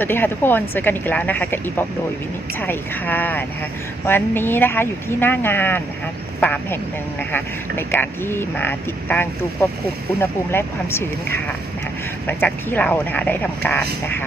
สวัสดีค่ะทุกคนเจอกันอีกแล้วนะคะกับอีบอกโดยวินิจฉัยค่ะนะคะวันนี้นะคะอยู่ที่หน้างานนะคะฟาร์มแห่งหนึ่งนะคะในการที่มาติดตั้งตู้ควบคุมอุณหภูมิและความชื้นค่ะนะคะหลังจากที่เรานะคะได้ทำการนะคะ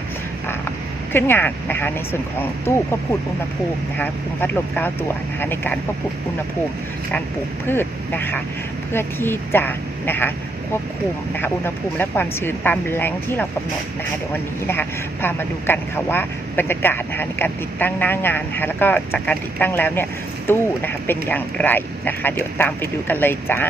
ขึ้นงานนะคะในส่วนของตู้ควบคุมอุณหภูมินะคะคุมพัดลม 9 ตัวนะคะในการควบคุมอุณหภูมิ การปลูกพืชนะคะเพื่อที่จะนะคะควบคุมนะคะอุณหภูมิและความชื้นตามแรงที่เรากำหนดนะคะเดี๋ยววันนี้นะคะพามาดูกันค่ะว่าบรรยากาศนะคะในการติดตั้งหน้างานนะคะแล้วก็จากการติดตั้งแล้วเนี่ยตู้นะคะเป็นอย่างไรนะคะ เดี๋ยวตามไปดูกันเลยจ้า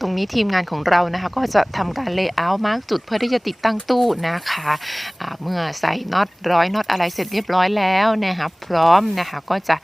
ตรงนี้ทีมงานของเรานะคะก็จะทำการเลเยอร์มาร์กจุดเพื่อที่จะติดตั้งตู้นะคะะเมื่อใส่น็อตร้อยน็อตอะไรเสร็จเรียบร้อยแล้วนะคะพร้อมนะคะก็จะ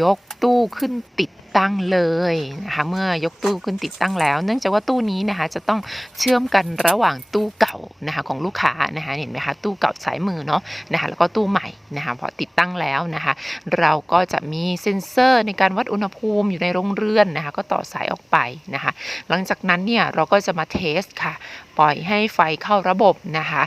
ยกตู้ขึ้นติด ตั้งเลยนะคะเมื่อยกตู้ขึ้นติดตั้งแล้ว เนื่องจากว่าตู้นี้นะคะจะต้องเชื่อมกันระหว่างตู้เก่านะคะของลูกค้านะคะเห็นไหมคะตู้เก่าสายมือเนาะนะคะแล้วก็ตู้ใหม่นะคะพอติดตั้งแล้วนะคะเราก็จะมีเซ็นเซอร์ในการวัดอุณหภูมิอยู่ในโรงเรือนนะคะก็ต่อสายออกไปนะคะหลังจากนั้นเนี่ยเราก็จะมาเทสค่ะปล่อยให้ไฟเข้าระบบนะคะ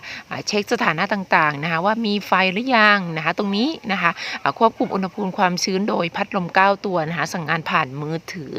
เช็คสถานะต่างๆนะคะว่ามีไฟหรือยังนะคะตรงนี้นะคะควบคุมอุณหภูมิความชื้นโดยพัดลม 9 ตัวนะคะสั่งงานผ่านมือถือ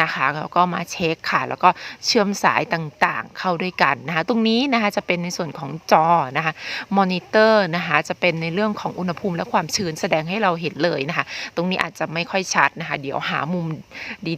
นะคะแล้วก็มาเช็คค่ะ แล้วก็เชื่อมสายต่างๆ เข้าด้วยกันนะคะ ตรงนี้นะคะจะเป็นในส่วนของจอนะคะมอนิเตอร์นะคะจะเป็นในเรื่องของอุณหภูมิและความชื้นแสดงให้เราเห็นเลยนะคะ ตรงนี้อาจจะไม่ค่อยชัดนะคะ เดี๋ยวหามุม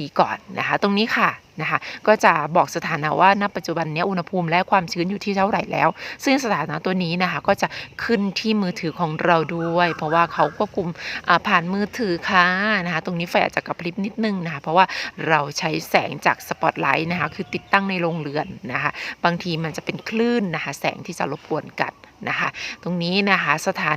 ดีๆ ก่อนนะคะ ตรงนี้ค่ะนะคะก็จะบอกสถานะว่าณปัจจุบันนี้อุณหภูมิและความชื้นอยู่ที่เท่าไหร่แล้ว ซึ่งสถานะตัวนี้นะคะก็จะขึ้นที่มือถือของเราด้วย เพราะว่าเขาควบคุมอ่าผ่านมือถือค่ะนะคะตรงนี้ไฟอาจจะกระพริบนิดนึงนะคะเพราะว่าเราใช้แสงจากสปอตไลท์นะคะคือติดตั้งในโรงเรือนนะคะบางทีมันจะเป็นคลื่นนะคะแสงที่จะรบกวนกันนะคะตรงนี้นะคะสถา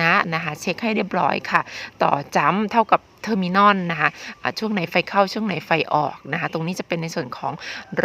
นะนะคะเช็คให้เรียบร้อยค่ะ ต่อจัมป์เท่ากับ อร์มินอลนะคะช่วงไหนไฟเข้าช่วงไหนไฟออกนะคะตรงนี้จะเป็นในส่วนของ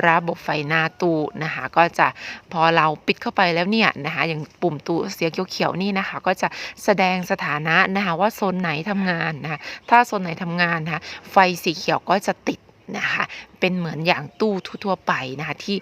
ระบบไฟหน้าตู้นะคะก็จะพอเราปิดเข้าไปแล้วเนี่ยนะคะอย่างปุ่มตู้เสียเขียวๆนี่นะคะก็จะแสดงสถานะนะคะว่าโซนไหนทำงานนะคะถ้าโซนไหนทำงานนะคะไฟสีเขียวก็จะติด นะคะเป็นเหมือนอย่างตู้ทั่วไปนะคะที่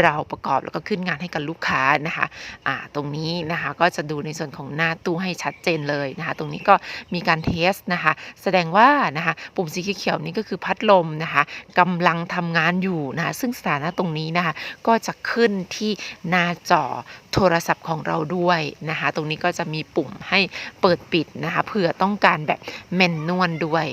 เราประกอบแล้วก็ขึ้นงานให้กับลูกค้านะคะอ่าตรงนี้นะคะก็จะดูในส่วนของหน้าตู้ให้ชัดเจนเลยนะคะตรงนี้ก็มีการเทสนะคะแสดงว่านะคะปุ่มสีเขียวนี้ก็คือพัดลมนะคะกำลังทำงานอยู่นะคะซึ่งสถานะตรงนี้นะคะก็จะขึ้นที่หน้าจอโทรศัพท์ของเราด้วยนะคะตรงนี้ก็จะมีปุ่มให้เปิดปิดนะคะเผื่อต้องการแบบแมนนวลด้วย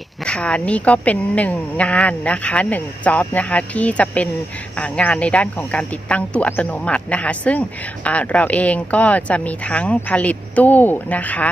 นะคะนี่ก็เป็นหนึ่งงานนะคะหนึ่งจ็อบนะคะที่จะเป็น งานในด้านของการติดตั้งตู้อัตโนมัตินะคะ ซึ่งเราเองก็จะมีทั้งผลิตตู้นะคะ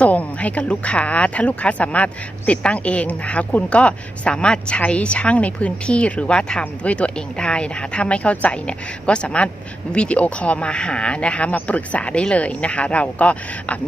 ส่งให้กับลูกค้า ถ้าลูกค้าสามารถติดตั้งเองนะคะ คุณก็สามารถใช้ช่างในพื้นที่หรือว่าทำด้วยตัวเองได้นะคะ ถ้าไม่เข้าใจเนี่ยก็สามารถวิดีโอคอลมาหานะคะ มาปรึกษาได้เลยนะคะ เราก็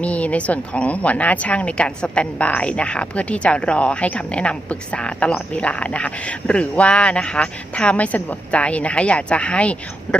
มีในส่วนของหัวหน้าช่างในการสแตนบายนะคะ เพื่อที่จะรอให้คำแนะนำปรึกษาตลอดเวลานะคะ หรือว่านะคะ ถ้าไม่สะดวกใจนะคะอยากจะให้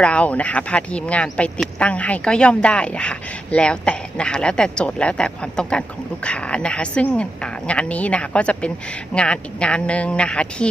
เรานะคะพาทีมงานไปติดตั้งให้ก็ย่อมได้นะคะแล้วแต่ นะคะแล้วแต่โจทย์แล้วแต่ความต้องการของลูกค้านะคะซึ่งงานนี้นะคะก็จะเป็นงานอีกงานหนึ่งนะคะที่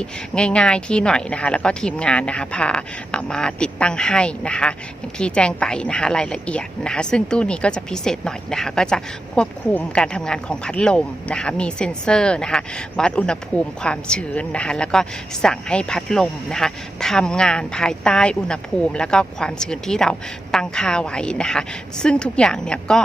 ง่าย ๆที่หน่อยนะคะแล้วก็ทีมงานนะคะพาอ่ามาติดตั้งให้นะคะอย่างที่แจ้งไปนะคะรายละเอียดนะคะซึ่งตู้นี้ก็จะพิเศษหน่อยนะคะก็จะควบคุมการทำงานของพัดลมนะคะมีเซ็นเซอร์นะคะวัดอุณหภูมิความชื้นนะคะแล้วก็สั่งให้พัดลมนะคะทำงานภายใต้อุณหภูมิ แล้วก็ความชื้นที่เราตั้งค่าไว้นะคะ ซึ่งทุกอย่างเนี่ยก็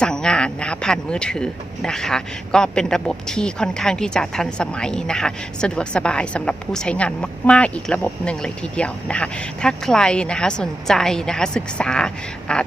สั่งงานนะคะผ่านมือถือนะคะ ก็เป็นระบบที่ค่อนข้างที่จะทันสมัยนะคะ สะดวกสบายสำหรับผู้ใช้งานมาก ๆ อีกระบบหนึ่งเลยทีเดียวนะคะ ถ้าใครนะคะสนใจนะคะศึกษา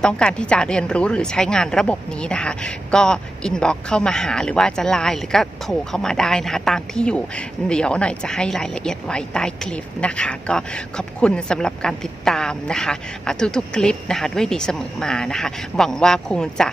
ต้องการที่จะเรียนรู้หรือใช้งานระบบนี้นะคะ ก็อินบ็อกเข้ามาหาหรือว่าจะไลน์หรือก็โทรเข้ามาได้นะคะ ตามที่อยู่เดี๋ยวหน่อยจะให้รายละเอียดไว้ใต้คลิปนะคะ ก็ขอบคุณสำหรับการติดตามนะคะ ทุกๆคลิปนะคะด้วยดีเสมอมานะคะ หวังว่าคงจะ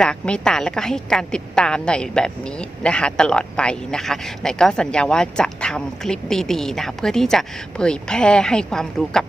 รักเมตตาและก็ให้การติดตามหน่อยแบบนี้นะคะ ตลอดไปนะคะหน่อยก็สัญญาว่าจะทำคลิปดีๆนะคะเพื่อที่จะเผยแพร่ให้ความรู้กับ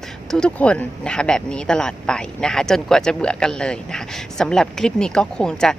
ทุกๆคนนะคะ แบบนี้ตลอดไปนะคะ จนกว่าจะเบื่อกันเลยนะคะสำหรับคลิปนี้ก็คงจะ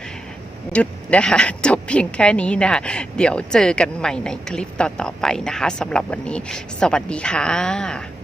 หยุดนะคะจบเพียงแค่นี้นะคะเดี๋ยวเจอกันใหม่ในคลิปต่อๆไปนะคะสำหรับวันนี้ สวัสดีค่ะ